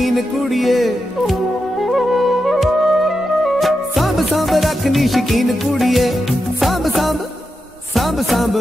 ਸ਼ਕੀਨ ਕੁੜੀਏ। ਸਾਂਭ ਸਾਂਭ ਰੱਖਨੀ ਸ਼ਕੀਨ ਕੁੜੀਏ। ਸਾਂਭ ਸਾਂਭ ਸਾਂਭ ਸਾਂਭ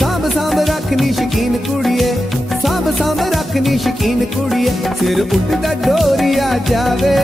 ਸਾਂਭ ਸਾਂਭ ਰੱਖਨੀ ਸ਼ਕੀਨ ਕੁੜੀਏ। ਸਾਂਭ ਸਾਂਭ ਰੱਖਨੀ ਸ਼ਕੀਨ ਕੁੜੀਏ। ਸਿਰ ਉੱਡਦਾ ਡੋਰੀਆ ਜਾਵੇ।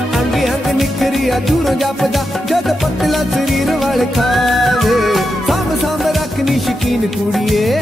ਅੰਗ ਅੰਗ ਨਿਖਰੀਆ, ਦੂਰੋਂ ਜਪਦਾ, ਜਦ ਪਤਲਾ ਸਰੀਰ ਵਾਲ ਖਾਵੇ। ਸਾਂਭ ਸਾਂਭ ਰੱਖਨੀ ਸ਼ਕੀਨ ਕੁੜੀਏ।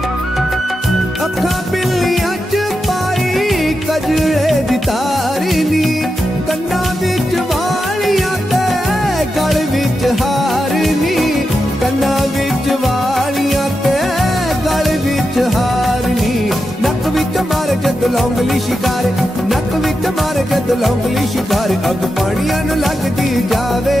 ਲੌਂਗਲੀ ਸ਼ਿਕਾਰ, ਨੱਕ ਵਿੱਚ ਮਾਰ ਜਦ ਲੌਂਗਲੀ ਸ਼ਿਕਾਰ, ਅੱਗ ਪਾਣੀਆਂ ਨੂੰ ਲੱਗਦੀ ਜਾਵੇ।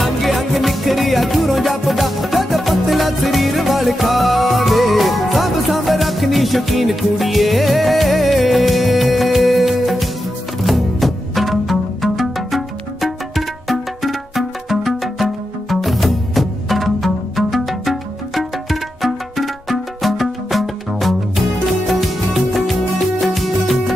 ਅੰਗ ਅੰਗ ਨਿਖਰੀ ਅਧੂਰੋਂ ਜਪਦਾ, ਜਦ ਪਤਲਾ ਸਰੀਰ ਵਾਲ ਖਾਵੇ। ਸਭ ਸਭ ਰੱਖਨੀ ਸ਼ਕੀਨ ਕੁੜੀਏ।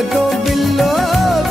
ਜਦੋਂ ਬਿੱਲੋ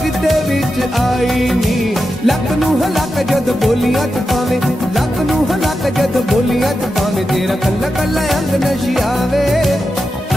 ਕਿਤੇ ਵਿੱਚ ਆਈ ਨੀ। ਲੱਕ ਨੂੰ ਹਲਕ ਜਦ ਬੋਲੀਆਂ ਚ ਪਾਵੇ। ਲੱਕ ਨੂੰ ਹਲਕ ਜਦ ਬੋਲੀਆਂ ਚ ਪਾਵੇ। ਤੇਰਾ ਕੱਲਾ ਕੱਲਾ ਅੰਗ ਨਸ਼ੀ ਨਸ਼ਿਆਵੇ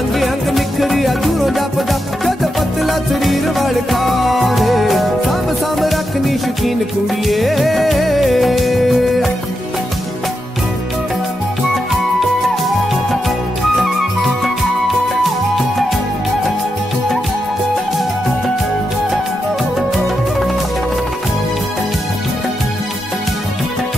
ਅੰਗ ਅੰਗ ਨਿਖਰਿਆ, ਦੂਰੋਂ ਜਪਦਾ ਜਦ ਪਤਲਾ ਸਰੀਰ ਵਾਲ ਖਾਵੇ ਸਾਂਭ ਸਾਂਭ ਰੱਖਨੀ ਸ਼ਕੀਨ ਕੁੜੀਏ।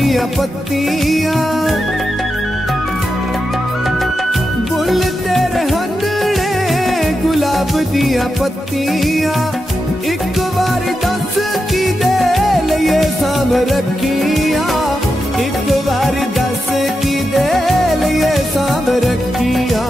ਦੀਆਂ ਪੱਤੀਆਂ। ਬੁੱਲ ਤੇਰੇ ਹੰਨੜੇ ਗੁਲਾਬ ਦੀਆਂ ਪੱਤੀਆਂ। ਇੱਕ ਵਾਰ ਦੱਸ ਕੀ ਦੇ ਲਈਏ ਸਾਂਭ ਰੱਖੀਆਂ। ਇੱਕ ਵਾਰ ਦੱਸ ਕੀ ਦੇ ਲਈਏ ਸਾਂਭ ਰੱਖੀਆਂ।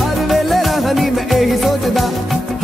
ਹਰ ਵੇਲੇ ਰਹਨੀ ਮੈਂ ਇਹੀ ਸੋਚਦਾ,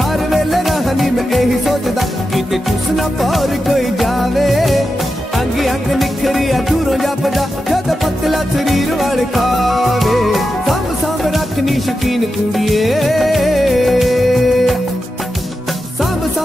ਹਰ ਵੇਲੇ ਰਹਨੀ ਮੈਂ ਇਹੀ ਸੋਚਦਾ, ਕਿਤੇ ਚੁੱਸ ਨਾ ਪੌਰ ਕੋਈ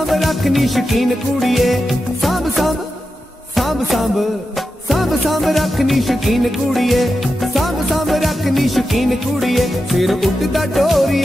ਸੰਭ ਸੰਭ ਰੱਖਨੀ ਸ਼ਕੀਨ ਕੁੜੀਏ। ਸਾਂਭ ਸਾਂਭ ਸਾਂਭ ਸਾਂਭ ਸਾਂਭ ਸਾਂਭ ਰੱਖਨੀ ਸ਼ਕੀਨ ਕੁੜੀਏ। ਸਾਂਭ ਸਾਂਭ ਰੱਖਨੀ ਸ਼ਕੀਨ ਕੁੜੀਏ। ਸਿਰ ਉੱਡਦਾ ਡੋਰੀਆ